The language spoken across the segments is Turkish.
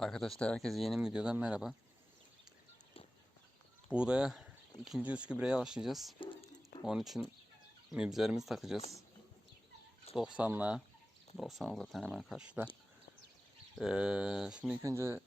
Arkadaşlar herkese yeni bir videodan merhaba. Buğdaya ikinci üst gübreye başlayacağız. Onun için mübzerimizi takacağız. 90'la 90 zaten hemen karşıda. Ee, şimdi ilk önce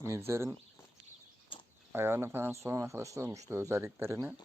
mübzerin ayarını falan soran arkadaşlar olmuştu özelliklerini.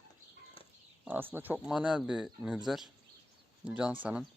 Aslında çok manuel bir mübzer. Cansa'nın.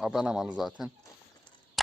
Adana malı zaten.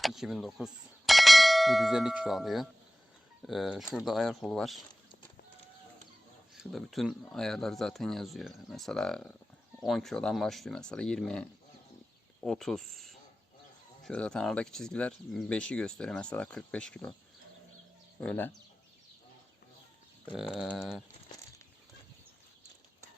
2009 150 kilo alıyor. Ee, şurada ayar kolu var. Şurada bütün ayarlar zaten yazıyor. Mesela 10 kilodan başlıyor mesela 20 30 Şöyle zaten aradaki çizgiler 5'i gösteriyor mesela 45 kilo. Öyle. Ee,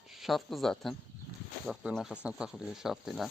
şaftlı zaten. Traktörün arkasına takılıyor şaftıyla.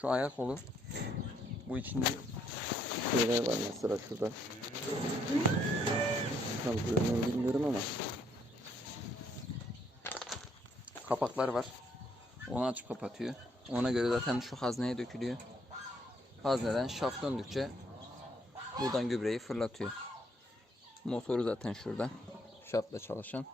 Şu ayak kolu. Bu içinde şeyler var mesela şurada. Tam görünüyor bilmiyorum ama. Kapaklar var. Onu açıp kapatıyor. Ona göre zaten şu hazneye dökülüyor. Hazneden şaft döndükçe buradan gübreyi fırlatıyor. Motoru zaten şurada. Şaftla çalışan.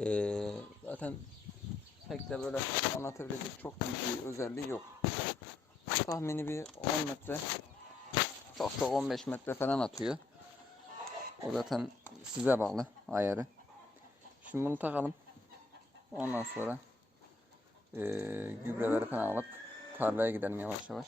Ee, zaten pek de böyle anlatabilecek çok büyük bir özelliği yok. Tahmini bir 10 metre çok çok 15 metre falan atıyor. O zaten size bağlı ayarı. Şimdi bunu takalım. Ondan sonra eee gübreleri falan alıp tarlaya gidelim yavaş yavaş.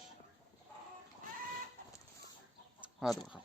Hadi bakalım.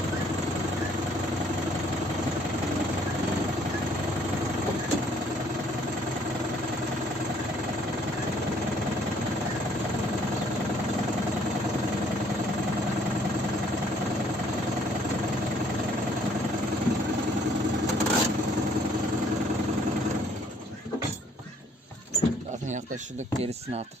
Yaklaşık gerisini artık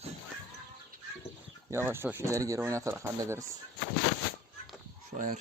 yavaş yavaş ileri geri oynatarak hallederiz. Şu ayar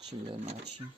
çivilerini açayım.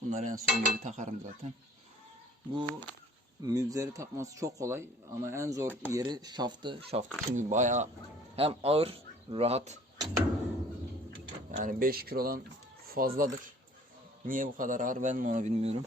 Bunları en son geri takarım zaten. Bu mübzeri takması çok kolay ama en zor yeri şaftı. Şaftı çünkü bayağı hem ağır, rahat. Yani 5 kilodan fazladır. Niye bu kadar ağır ben de onu bilmiyorum.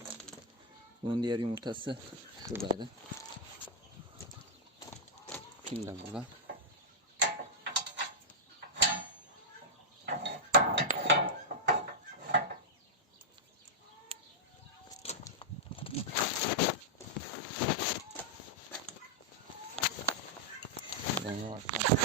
Bunun diğer yumurtası şuradaydı. Pil de burada. Şuradan yavaştan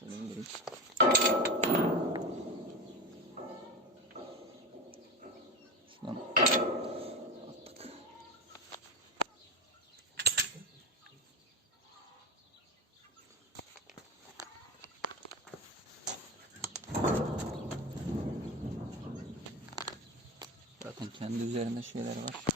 şöyle indireyim. Şuradan Zaten kendi üzerinde şeyler var.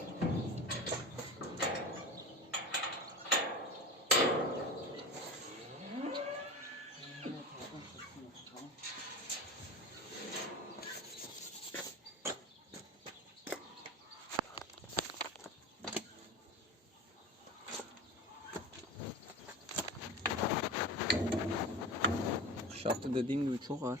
Şaftı dediğim gibi çok ağır.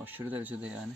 Aşırı derecede yani.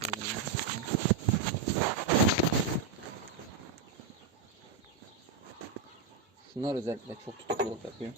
Şöyle. Şunlar özellikle çok tutukluluk yapıyor.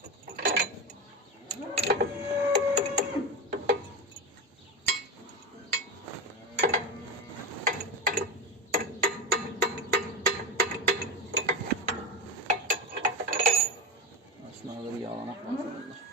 Aslında arada bir yağlamak lazım. bunda.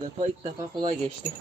Bu defa ilk defa kolay geçti.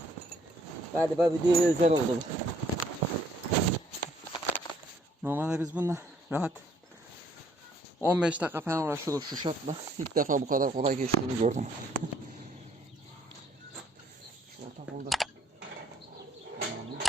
Galiba videoya özel oldu bu. Normalde biz bununla rahat 15 dakika falan uğraşıyorduk şu şartla. İlk defa bu kadar kolay geçtiğini gördüm. Şu yatak oldu. Tamam.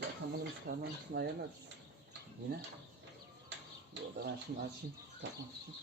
Zaten bunu biz karnımızın ayarlarız. Yine. Burada ben şimdi açayım takmak için.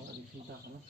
Orada bir şey takalım.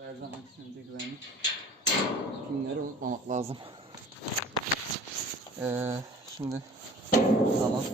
Her zaman için de güvenlik. Kimleri unutmamak lazım. Ee, şimdi tamam.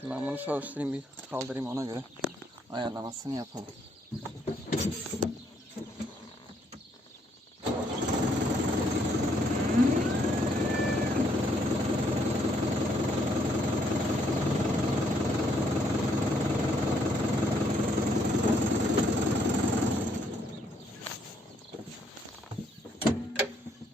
Şimdi ben bunu çalıştırayım bir kaldırayım ona göre ayarlamasını yapalım.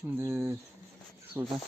Şimdi şuradan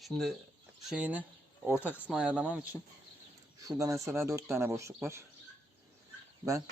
şimdi şeyini orta kısmı ayarlamam için şurada mesela 4 tane boşluk var. Ben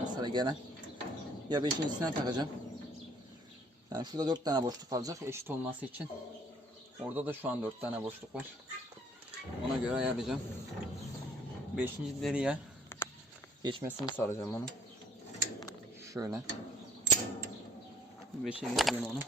mesela gelen ya beşincisine takacağım. Yani şurada 4 tane boşluk kalacak eşit olması için. Orada da şu an 4 tane boşluk var. Ona göre ayarlayacağım. Beşinci deriye geçmesini sağlayacağım onu. Şöyle. Beşe getireyim onu.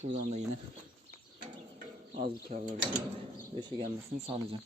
Şuradan da yine az kağıda bir şey beşe gelmesini sağlayacağım.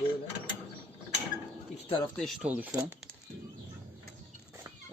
Böyle. Tarafta eşit oldu şu an.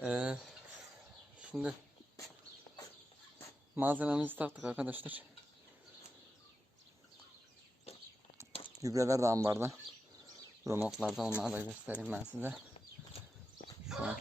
Ee, şimdi malzememizi taktık arkadaşlar. Gübreler de ambarda. Romoklarda onları da göstereyim ben size. Şu an.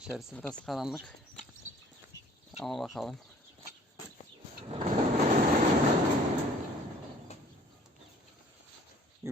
İçerisi biraz karanlık. Ama bakalım.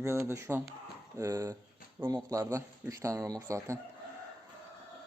Gübreler de şu an e, romoklarda. 3 tane romok zaten.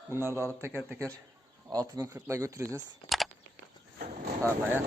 Bunları da alıp teker teker 6040'la götüreceğiz. Tarlaya.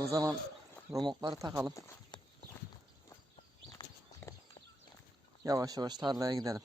O zaman romokları takalım. Yavaş yavaş tarlaya gidelim.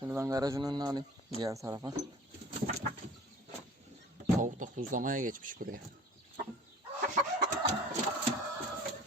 Şunu ben garajın önüne alayım. Diğer tarafa. Tavuk da kuzlamaya geçmiş buraya.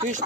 Düş.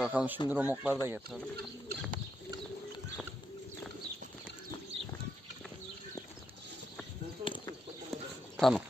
Bakalım şimdi romokları da getirelim. Tamam.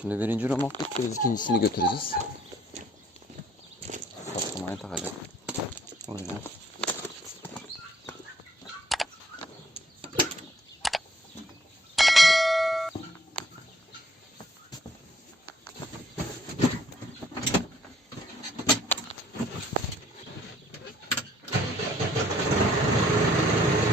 Şimdi birinci romok bitti. Biz ikincisini götüreceğiz.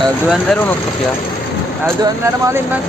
Eldivenleri unuttuk ya. Eldivenlerimi alayım ben.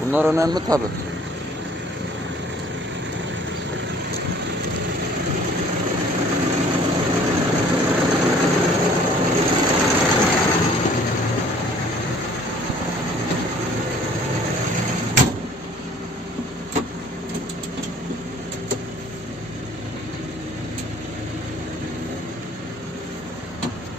Bunlar önemli tabi.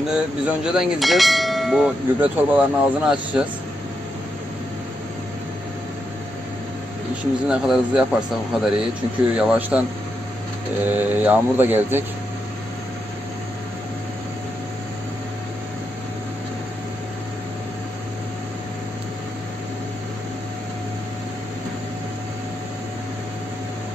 Şimdi biz önceden gideceğiz. Bu gübre torbalarının ağzını açacağız. İşimizi ne kadar hızlı yaparsak o kadar iyi. Çünkü yavaştan eee, yağmur da gelecek.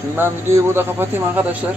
Şimdi ben videoyu burada kapatayım arkadaşlar.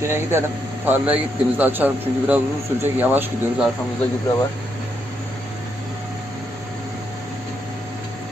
Şeye gidelim. Tarlaya gittiğimizde açarım çünkü biraz uzun sürecek. Yavaş gidiyoruz. Arkamızda gübre var.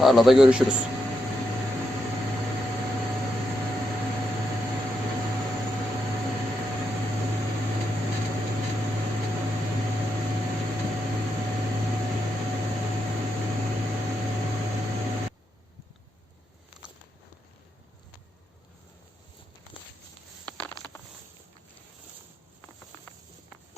Tarlada görüşürüz.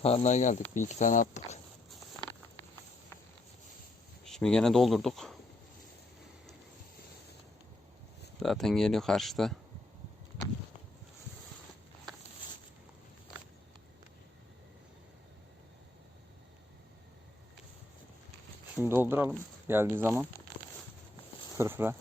tarlaya geldik. Bir iki tane attık. Şimdi gene doldurduk. Zaten geliyor karşıda. Şimdi dolduralım geldiği zaman fırfıra.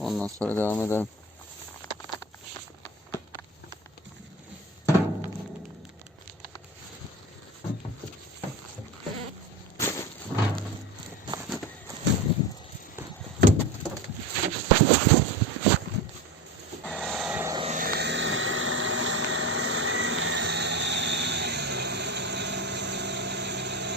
Ondan sonra devam edelim.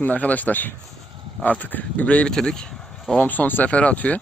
Şimdi arkadaşlar artık gübreyi bitirdik. Babam son sefere atıyor.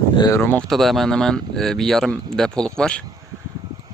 Ee, Romok'ta da hemen hemen e, bir yarım depoluk var.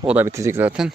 O da bitecek zaten.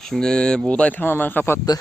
Şimdi buğday tamamen kapattı.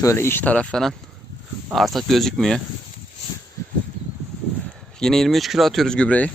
Şöyle iç taraf falan artık gözükmüyor. Yine 23 kilo atıyoruz gübreyi.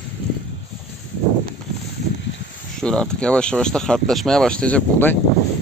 Şöyle artık yavaş yavaş da kartlaşmaya başlayacak buğday.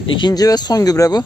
İkinci ve son gübre bu.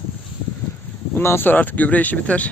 Bundan sonra artık gübre işi biter.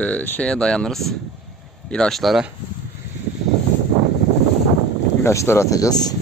Ee, şeye dayanırız. İlaçlara. İlaçlar atacağız.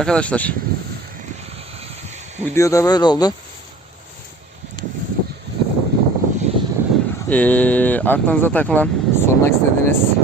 Arkadaşlar bu videoda böyle oldu. Ee, aklınıza takılan, sormak istediğiniz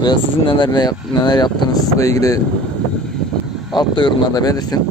veya sizin nelerle neler yaptığınızla ilgili altta yorumlarda belirtin.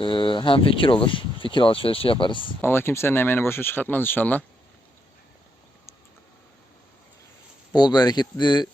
Ee, hem fikir olur, fikir alışverişi yaparız. Allah kimsenin emeğini boşa çıkartmaz inşallah. Bol bereketli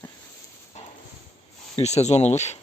bir sezon olur.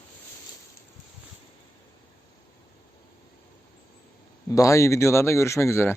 Daha iyi videolarda görüşmek üzere.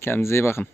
Kendinize iyi bakın.